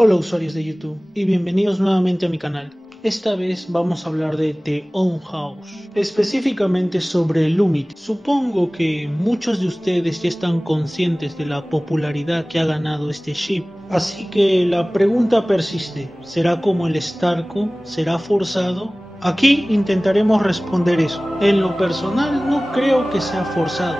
Hola usuarios de YouTube y bienvenidos nuevamente a mi canal. Esta vez vamos a hablar de The Own House, específicamente sobre Lumit. Supongo que muchos de ustedes ya están conscientes de la popularidad que ha ganado este ship, así que la pregunta persiste, ¿será como el Starco? ¿Será forzado? Aquí intentaremos responder eso. En lo personal no creo que sea forzado,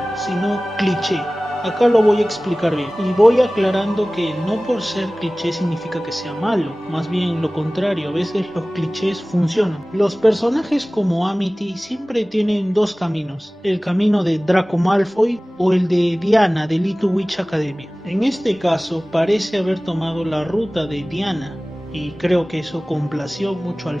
sino cliché. Acá lo voy a explicar bien y voy aclarando que no por ser cliché significa que sea malo, más bien lo contrario, a veces los clichés funcionan. Los personajes como Amity siempre tienen dos caminos, el camino de Draco Malfoy o el de Diana de Little Witch Academia. En este caso parece haber tomado la ruta de Diana, y creo que eso complació mucho al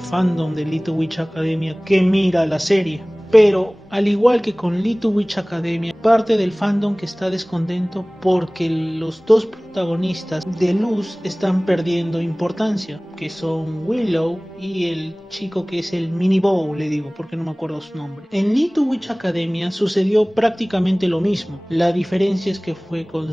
fandom de Little Witch Academia que mira la serie. Pero al igual que con Little Witch Academia, parte del fandom que está descontento porque los dos protagonistas de Luz están perdiendo importancia, que son Willow y el chico que es el Mini Bow, le digo, porque no me acuerdo su nombre. En Little Witch Academia sucedió prácticamente lo mismo. La diferencia es que fue con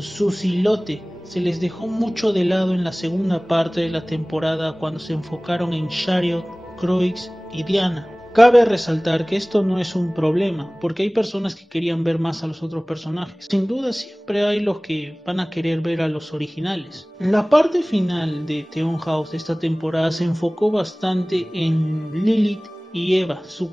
Susilote, se les dejó mucho de lado en la segunda parte de la temporada cuando se enfocaron en Chariot, Croix y Diana. Cabe resaltar que esto no es un problema, porque hay personas que querían ver más a los otros personajes. Sin duda siempre hay los que van a querer ver a los originales. La parte final de Theon House de esta temporada se enfocó bastante en Lilith y Eva, su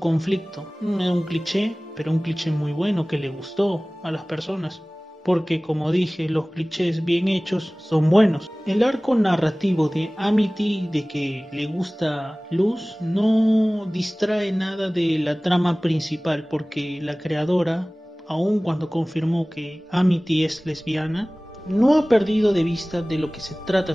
conflicto. Es un cliché, pero un cliché muy bueno que le gustó a las personas porque como dije, los clichés bien hechos son buenos. El arco narrativo de Amity de que le gusta Luz no distrae nada de la trama principal porque la creadora, aun cuando confirmó que Amity es lesbiana, no ha perdido de vista de lo que se trata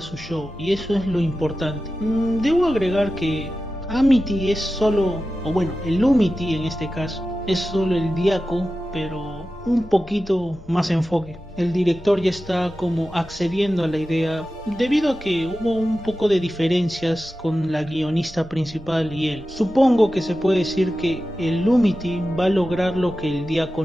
su show y eso es lo importante. Mm, debo agregar que Amity es solo, o bueno, el Lumity en este caso, es solo el diaco, pero un poquito más enfoque. El director ya está como accediendo a la idea debido a que hubo un poco de diferencias con la guionista principal y él. Supongo que se puede decir que el Lumity va a lograr lo que el Diaco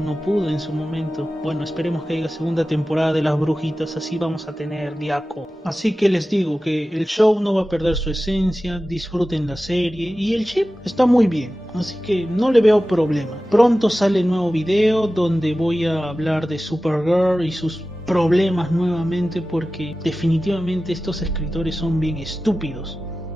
no pudo en su momento. Bueno, esperemos que haya segunda temporada de las brujitas, así vamos a tener Diaco. Así que les digo que el show no va a perder su esencia, disfruten la serie y el chip está muy bien, así que no le veo problema. Pronto sale nuevo video donde voy a hablar de Supergirl y sus problemas nuevamente porque definitivamente estos escritores son bien estúpidos.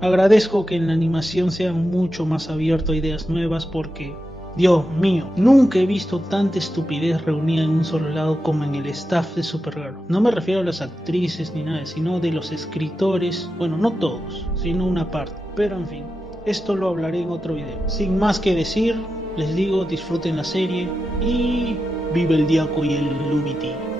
Agradezco que en la animación sean mucho más abierto a ideas nuevas porque, Dios mío, nunca he visto tanta estupidez reunida en un solo lado como en el staff de Supergirl. No me refiero a las actrices ni nada, sino de los escritores, bueno, no todos, sino una parte. Pero en fin, esto lo hablaré en otro video. Sin más que decir, les digo, disfruten la serie y vive el Diaco y el Lumity.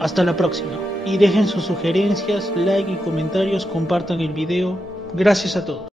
Hasta la próxima. Y dejen sus sugerencias, like y comentarios, compartan el video. Gracias a todos.